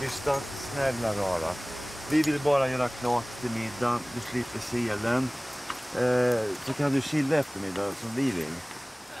Tysta, snälla rara. Vi vill bara göra klart till middag. Du slipper selen. Eh, så kan du chilla eftermiddag som vi vill.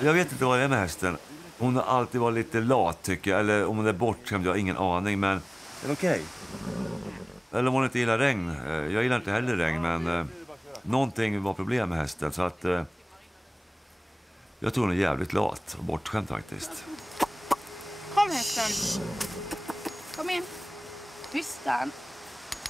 Jag vet inte vad det är med hästen. Hon har alltid varit lite lat tycker jag. Eller om hon är bortskämd, jag har ingen aning. Men är det okej? Okay? Eller om hon inte gillar regn. Eh, jag gillar inte heller regn, men eh, någonting var problem med hästen. Så att eh, jag tror hon är jävligt lat och bortskämd faktiskt. Kom hästen. Kom in. Tystan.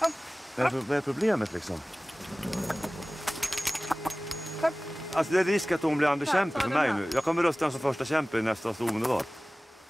Kom. Vad är, vad är problemet liksom? Kom. Alltså det är risk att hon blir andra kämpe för mig nu. Jag kommer rösta henne som första kämpe i nästa omedelbart.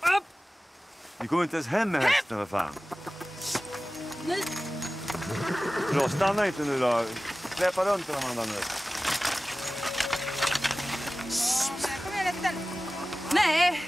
Upp. Vi kommer inte ens hem med hästen för fan. Bra, stanna inte nu då. Släpa runt den Amanda nu. Kom igen. Nej.